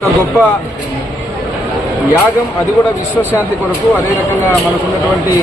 ఒక గొప్ప యాగం అది కూడా విశ్వశాంతి కొరకు అదే రకంగా మనకున్నటువంటి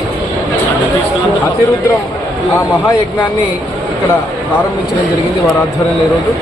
అతిరుద్రం ఆ మహాయజ్ఞాన్ని ఇక్కడ ప్రారంభించడం జరిగింది వారి ఆధ్వర్యంలో ఈరోజు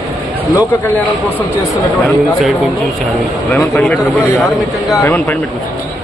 లోక కళ్యాణం కోసం చేస్తున్నటువంటి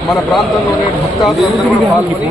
మన ప్రాంతంలో ఉండే భక్తాదులందరూ కూడా పాల్గొని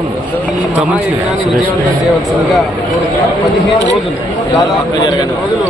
ఈ మహాయజ్ఞాన్ని విజయవంతం చేయవలసిందిగా కోరుతున్నాను. పదిహేను రోజులు. దాదాపు పదిహేను రోజులు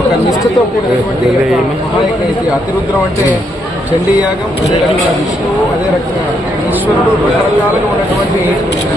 ఒక నిష్ఠతో కూడినటువంటి మహాయజ్ఞం అతిరుద్రం అంటే చండీ యాగం అదే రకంగా విష్ణువు అదే రకంగా ఈశ్వరుడు రకరకాలుగా ఉన్నటువంటి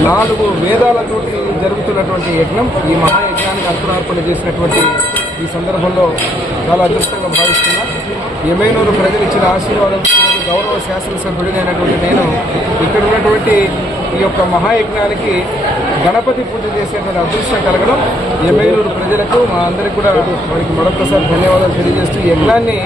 నాలుగు వేదాలతోటి జరుగుతున్నటువంటి యజ్ఞం ఈ మహాయజ్ఞానికి అంకురార్పణ చేసినటువంటి ఈ సందర్భంలో చాలా అదృష్టంగా భావిస్తున్నా. ఎమైనూరు ప్రజలు ఇచ్చిన ఆశీర్వాదం గౌరవ శాసనసభ్యుడినైనటువంటి నేను ఇక్కడ ఉన్నటువంటి ఈ యొక్క మహాయజ్ఞానికి గణపతి పూజ చేసేటువంటి అదృష్టం కలగడం ఎమ్మెల్యూరు ప్రజలకు మా అందరికీ కూడా వారికి మరొకసారి ధన్యవాదాలు తెలియజేస్తూ ఈ యజ్ఞాన్ని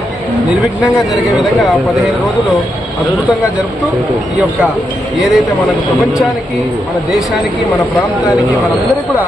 నిర్విఘ్నంగా జరిగే విధంగా పదిహేను రోజులు అద్భుతంగా జరుపుతూ ఈ యొక్క ఏదైతే మనకు ప్రపంచానికి మన దేశానికి మన ప్రాంతానికి మనందరికీ కూడా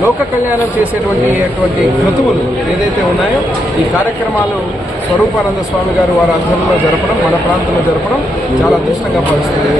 లోక కళ్యాణం చేసేటువంటి అటువంటి క్రతువులు ఏదైతే ఉన్నాయో ఈ కార్యక్రమాలు స్వరూపానంద స్వామి గారు వారి ఆధ్వర్యంలో జరపడం మన ప్రాంతంలో జరపడం చాలా అదృష్టంగా భావిస్తుంది